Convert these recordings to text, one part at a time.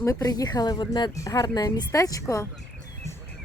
Ми приїхали в одне гарне містечко.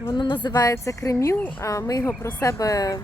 Воно називається Кремів, а ми його про себе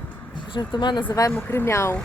жартома називаємо Кремяу.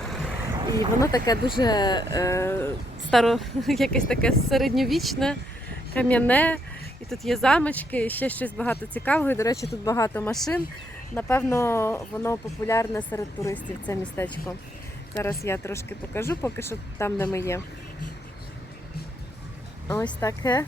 І воно таке дуже е, старо, якесь таке середньовічне, кам'яне. І тут є замочки, і ще щось багато цікавого. І, до речі, тут багато машин. Напевно, воно популярне серед туристів, це містечко. Зараз я трошки покажу, поки що там, де ми є. Ось таке.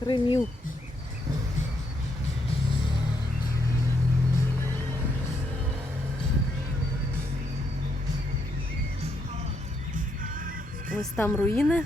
Кремів. Ось там руїни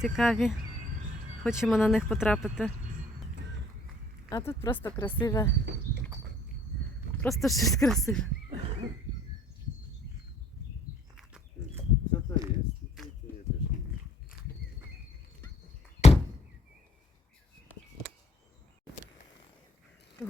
цікаві. Хочемо на них потрапити. А тут просто красиве. Просто щось красиве.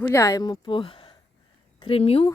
Гуляємо по Кремю.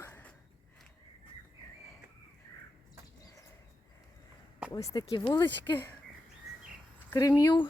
Ось такі вулички в Кремю.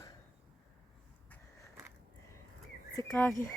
Цікаві.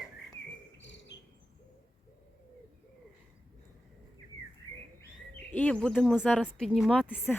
І будемо зараз підніматися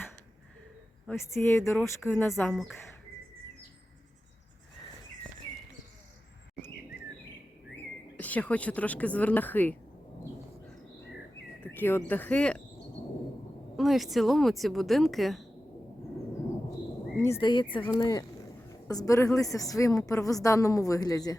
ось цією дорожкою на замок. Ще хочу трошки звернахи. Такі от дахи. Ну і в цілому ці будинки, мені здається, вони збереглися в своєму первозданному вигляді.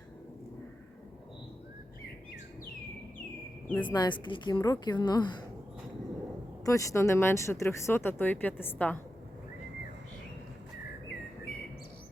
Не знаю, скільки їм років, але точно не менше 300, а то і 500.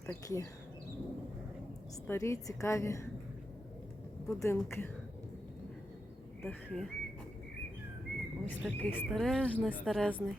Такі старі, цікаві будинки. Дахи. Ось такий старезний, старезний.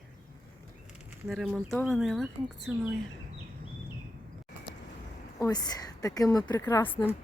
Не ремонтований, але функціонує. Ось таким ми прекрасним.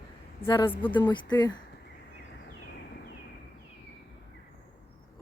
Зараз будемо йти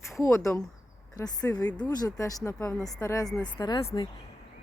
входом. Красивий дуже, теж, напевно, старезний, старезний.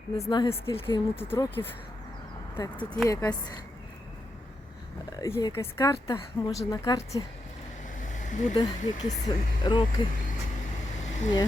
Не знаю, скільки йому тут років. Так, тут є якась є якась карта, може на карті буде якісь роки. Ні.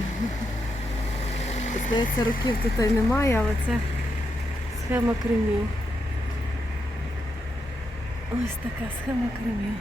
Здається, років тут немає, але це схема Кремів. Ось така схема Кремів.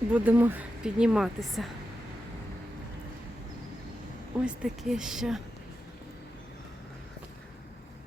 Будемо підніматися. Ось такі ще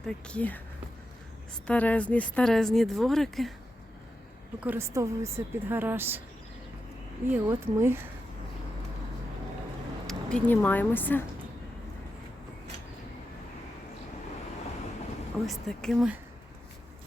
такі старезні, старезні дворики використовуються під гараж. І от ми піднімаємося ось такими,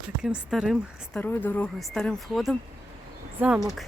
таким старим, старою дорогою, старим входом. Замок.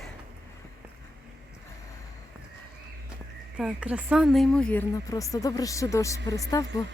Так, краса неймовірна. Просто добре, що дощ перестав, бо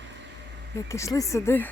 як ішли сюди,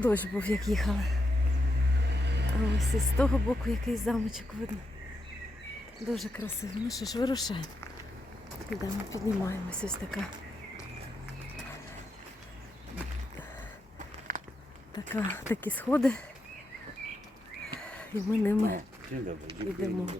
дощ був, як їхали. А ось із того боку якийсь замочок видно. Дуже красиво. Ну що ж, вирушаємо. Йдемо, піднімаємося. Ось така. Така, такі сходи. І ми ними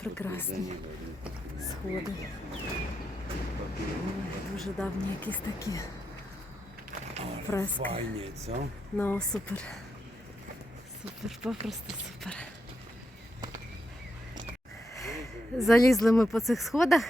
прекрасно. potwierdzenie. сходи. Ой, дуже давні якісь такі. Co? Ну, супер. Супер, попросту супер. Залізли ми по цих сходах.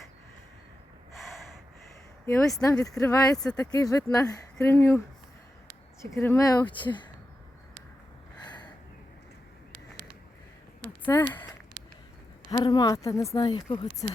І ось нам відкривається такий вид на Кремю. Чи Кремео, чи. А це гармата, не знаю якого це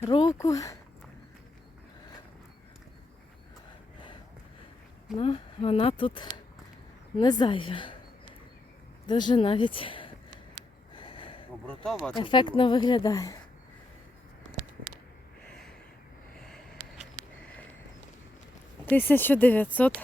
року. Ну, вона тут не зайва. Дуже навіть Obrotowa, ефектно виглядає. Тисяча дев'ятсот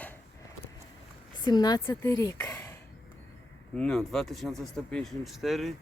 сімнадцятий рік. No, 2154.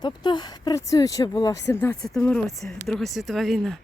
Тобто працююча була в 17-му році Друга світова війна.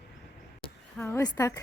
А ось так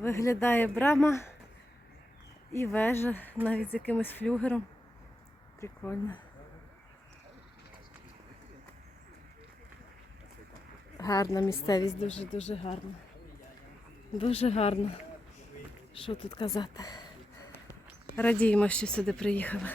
виглядає брама І вежа навіть з якимось флюгером. Прикольно. Гарна місцевість, дуже-дуже гарна. Дуже гарно. Що тут казати? Радіємо, що сюди приїхали.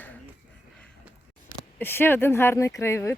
Ще один гарний краєвид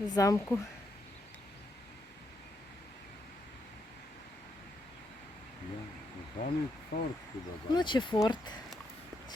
замку. Там форт chyba. Ну, чи форт,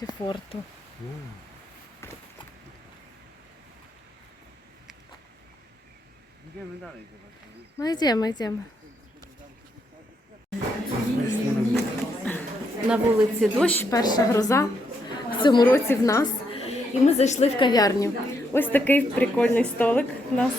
чи форту. Dalej zobaczymy. Ну, йдемо, йдемо. На вулиці дощ, перша гроза в цьому році в нас. І ми зайшли в кав'ярню. Ось такий прикольний столик у нас.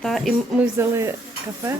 Та, і ми взяли кафе,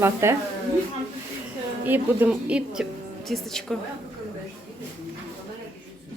лате. І будемо і ті- тістечко.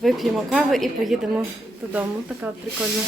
Вип'ємо кави і поїдемо додому. Така от прикольна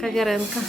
кав'яренка.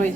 Ой,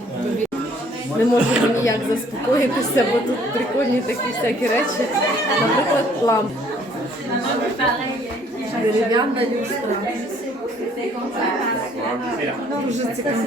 не можемо ніяк заспокоїтися, бо тут прикольні такі всякі речі. Наприклад, ламп. Дерев'яна люстра. Дуже цікаво.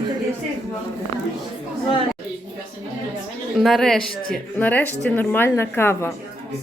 Нарешті, нарешті нормальна кава.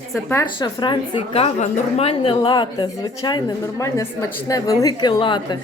Це перша Франції кава, нормальне лате, звичайне, нормальне, смачне, велике лате.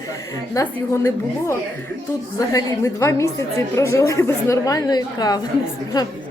У нас його не було. Тут взагалі ми два місяці прожили без нормальної кави. Насправді.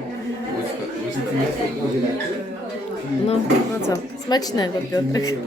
Ну, ну це смачне, Петрик.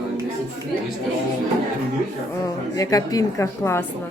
О, яка пінка класна.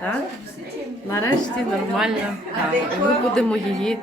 Так? Нарешті. І ми будемо її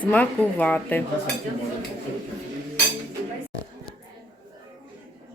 смакувати.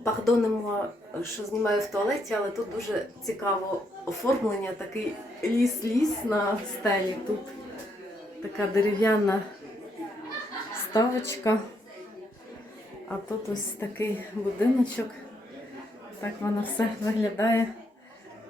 Пардонимо, що знімаю в туалеті, але тут дуже цікаво оформлення, такий ліс-ліс на стелі. Тут така дерев'яна ставочка. А тут ось такий будиночок. Так воно все виглядає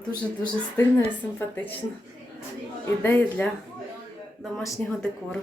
дуже-дуже стильно і симпатично. Ідеї для домашнього декору.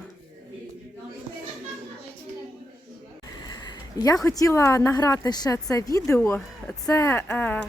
Я хотіла награти ще це відео. Це е,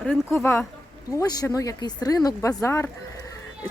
ринкова площа, ну якийсь ринок, базар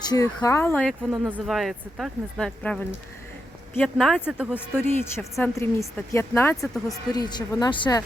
чи хала, як воно називається, так не знаю як правильно. 15-го сторіччя в центрі міста. 15-го сторіччя. Вона ще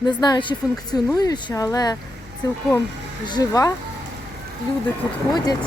не знаю, чи функціонуюча, але цілком жива. Люди тут ходять.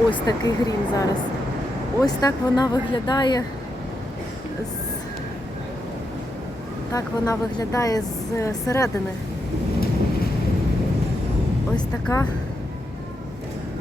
Ось такий грім зараз. Ось так вона виглядає з так вона виглядає з середини. Ось така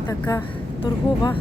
така торгова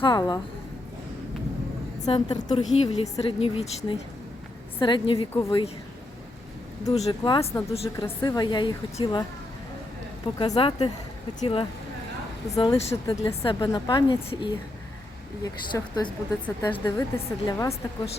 хала. Центр торгівлі середньовічний, середньовіковий. Дуже класна, дуже красива. Я її хотіла показати, хотіла залишити для себе на пам'ять і Якщо хтось буде це теж дивитися, для вас також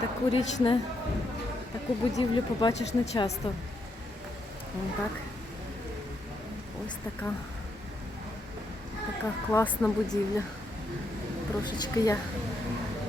таку річ не, таку будівлю побачиш не часто. Так. Ось така, така класна будівля. Трошечки я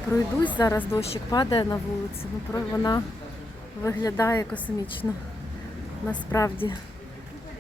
пройдусь, зараз дощик падає на вулиці, ну, вона виглядає космічно. Насправді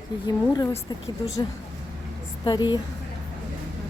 її мури ось такі дуже старі.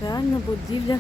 Реально будівля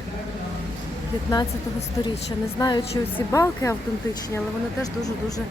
15 сторіччя. Не знаю, чи ці балки автентичні, але вони теж дуже-дуже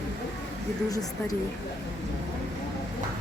і дуже старі.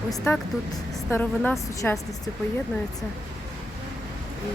Ось так тут старовина з сучасністю поєднується. І